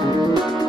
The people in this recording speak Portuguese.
Música